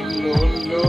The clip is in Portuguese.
no, no.